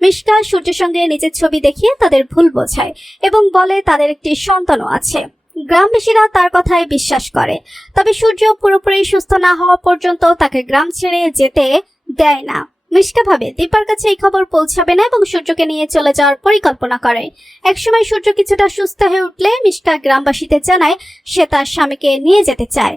মিষ্কা সূর্যের সঙ্গে নিজের ছবি দেখিয়ে তাদের ভুল বোঝায় এবং বলে তাদের একটি সন্তানও আছে। গ্রামবাসীরা তার কথায় বিশ্বাস করে। তবে সূর্য পুরোপুরি সুস্থ না হওয়া পর্যন্ত তাকে গ্রাম ছেড়ে যেতে দেয় না। মিষ্কা ভাবে দীপার কাছে এই খবর পৌঁছাবে না এবং সূর্যকে নিয়ে চলে যাওয়ার পরিকল্পনা করে। একসময় সূর্য কিছুটা সুস্থ হয়ে উঠলে মিষ্কা গ্রামবাসীদের জানায় সে তার স্বামীকে নিয়ে যেতে চায়।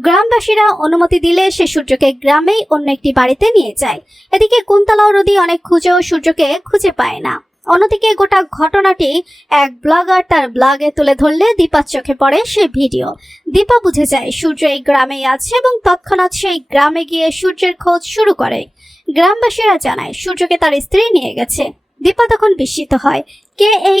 গ্রামবাসীরা অনুমতি দিলে সে সূর্যকে গ্রামেই অন্য একটি বাড়িতে নিয়ে যায়। এদিকে কুন্তলা রদি অনেক খুঁজেও সূর্যকে খুঁজে পায় না। অন্যদিকে গোটা ঘটনাটি এক ব্লগার তার ব্লগে তুলে ধরলে দীপার চোখে পড়ে সে ভিডিও। দীপা বুঝে যায়, সূর্য এই গ্রামেই আছে এবং তৎক্ষণাৎ সেই গ্রামে গিয়ে সূর্যের খোঁজ শুরু করে। গ্রামবাসীরা জানায়, সূর্যকে তার স্ত্রী নিয়ে গেছে। দীপা তখন বিস্মিত হয়। কে এই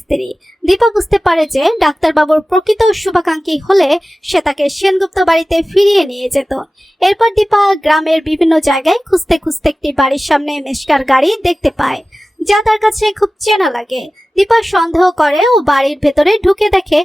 স্ত্রী? দীপা বুঝতে পারে যে ডাক্তারবাবুর প্রকৃত শুভাকাঙ্ক্ষী হলে সে তাকে সেনগুপ্ত বাড়িতে ফিরিয়ে নিয়ে যেত। এরপর দীপা গ্রামের বিভিন্ন জায়গায় খুঁজতে খুঁজতে একটি বাড়ির সামনে মেশকার গাড়ি দেখতে পায়, যা তার কাছে খুব চেনা লাগে। দীপা সন্দেহ করে ও বাড়ির ভেতরে ঢুকে দেখে